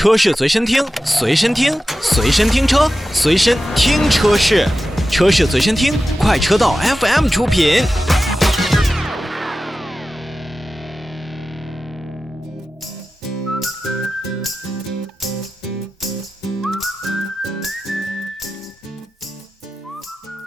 车市随身听，随身听，随身听车，随身听车市，车市随身听，快车道 FM 出品。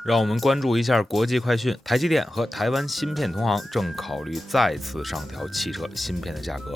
让我们关注一下国际快讯。台积电和台湾芯片同行正考虑再次上调汽车芯片的价格。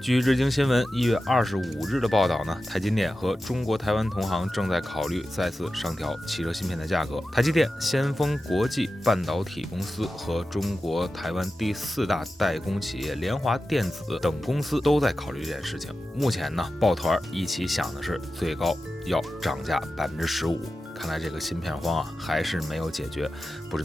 据日经新闻一月二十五日的报道呢，台积电和中国台湾同行正在考虑再次上调汽车芯片的价格。台积电、先锋国际半导体公司和中国台湾第四大代工企业联华电子等公司都在考虑这件事情。目前呢，抱团一起想的是最高要涨价百分之十五。看来这个芯片荒啊还是没有解决，不知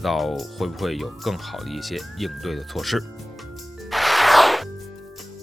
道会不会有更好的一些应对的措施。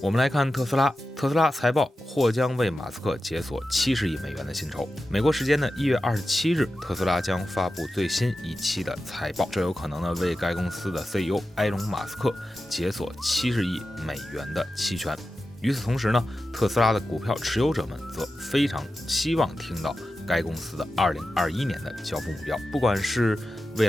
我们来看特斯拉，特斯拉财报或将为马斯克解锁七十亿美元的薪酬。美国时间的一月二十七日，特斯拉将发布最新一期的财报，这有可能呢为该公司的 CEO 埃隆·马斯克解锁七十亿美元的期权。与此同时呢，特斯拉的股票持有者们则非常希望听到。该公司的二零二一年的交付目标，不管是未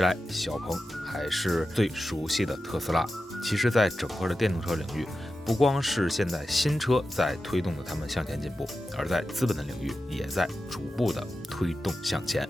来小鹏，还是最熟悉的特斯拉，其实，在整个的电动车领域，不光是现在新车在推动着他们向前进步，而在资本的领域也在逐步的推动向前。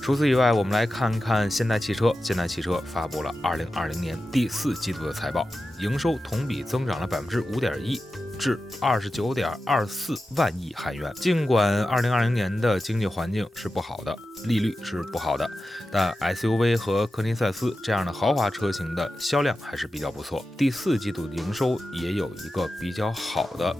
除此以外，我们来看看现代汽车。现代汽车发布了二零二零年第四季度的财报，营收同比增长了百分之五点一。至二十九点二四万亿韩元。尽管二零二零年的经济环境是不好的，利率是不好的，但 SUV 和科尼赛斯这样的豪华车型的销量还是比较不错。第四季度的营收也有一个比较好的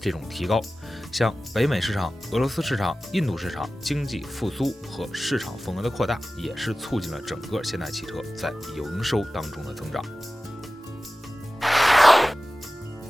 这种提高。像北美市场、俄罗斯市场、印度市场经济复苏和市场份额的扩大，也是促进了整个现代汽车在营收当中的增长。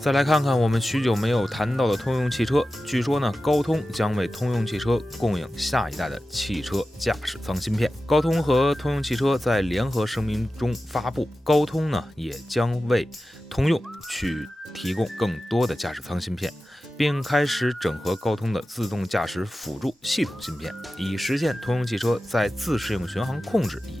再来看看我们许久没有谈到的通用汽车。据说呢，高通将为通用汽车供应下一代的汽车驾驶舱芯片。高通和通用汽车在联合声明中发布，高通呢也将为通用去提供更多的驾驶舱芯片，并开始整合高通的自动驾驶辅助系统芯片，以实现通用汽车在自适应巡航控制以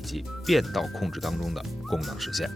及变道控制当中的功能实现。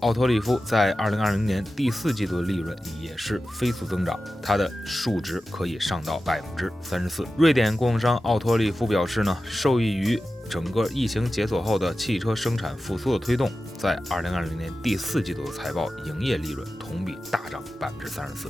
奥托利夫在二零二零年第四季度的利润也是飞速增长，它的数值可以上到百分之三十四。瑞典供应商奥托利夫表示呢，受益于整个疫情解锁后的汽车生产复苏的推动，在二零二零年第四季度的财报营业利润同比大涨百分之三十四。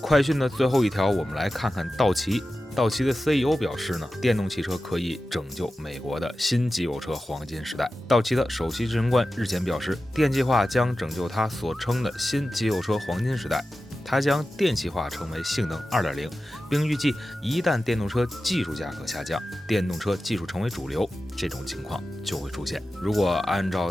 快讯的最后一条，我们来看看道奇。道奇的 CEO 表示呢，电动汽车可以拯救美国的新机油车黄金时代。道奇的首席执行官日前表示，电气化将拯救他所称的新机油车黄金时代。他将电气化成为性能2.0，并预计一旦电动车技术价格下降，电动车技术成为主流，这种情况就会出现。如果按照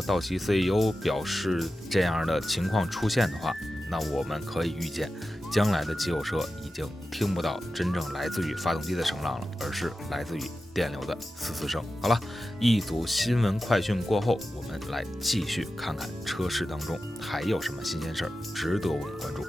道奇 CEO 表示这样的情况出现的话，那我们可以预见。将来的机油车已经听不到真正来自于发动机的声浪了，而是来自于电流的嘶嘶声。好了，一组新闻快讯过后，我们来继续看看车市当中还有什么新鲜事儿值得我们关注。